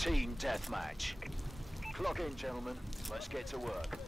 Team deathmatch. Clock in, gentlemen. Let's get to work.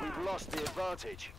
We've lost the advantage.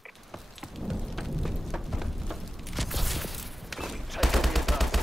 We've taken the advantage.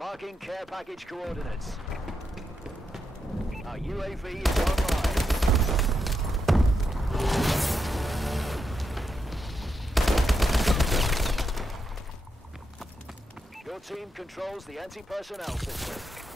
Marking care package coordinates. Our UAV is online. Your team controls the anti-personnel system.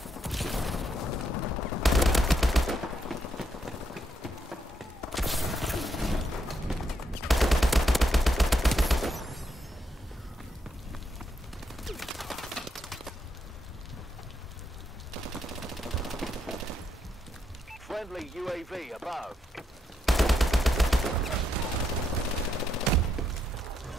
Friendly UAV above.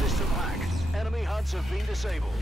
System hacked. Have been disabled.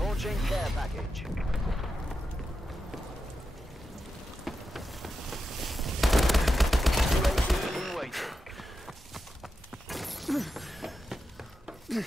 Launching care package. UAV in waiting.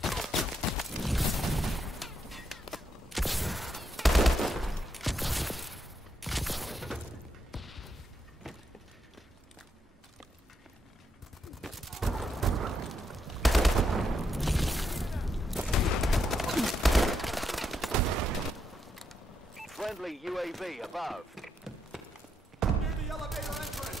Friendly UAV above. Near the elevator entrance.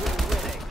We're winning.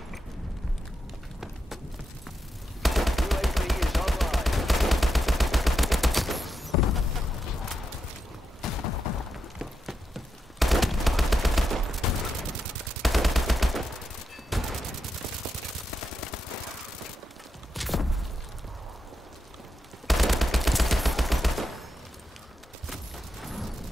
UAV is online.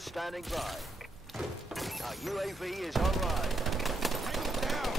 Standing by. Our UAV is online. Bring them down!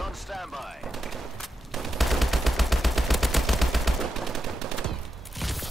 On standby.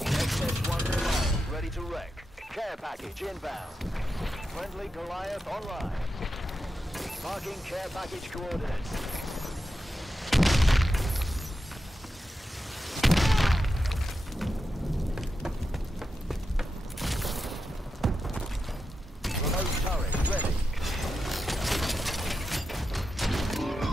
XS-1 ready to wreck. Care package inbound. Friendly Goliath online. Marking care package coordinates.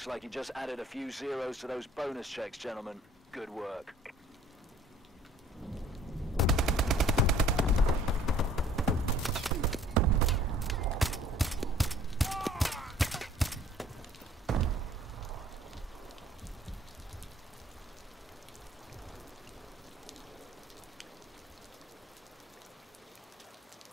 Looks like you just added a few zeros to those bonus checks, gentlemen. Good work.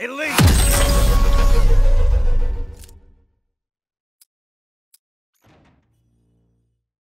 Elite!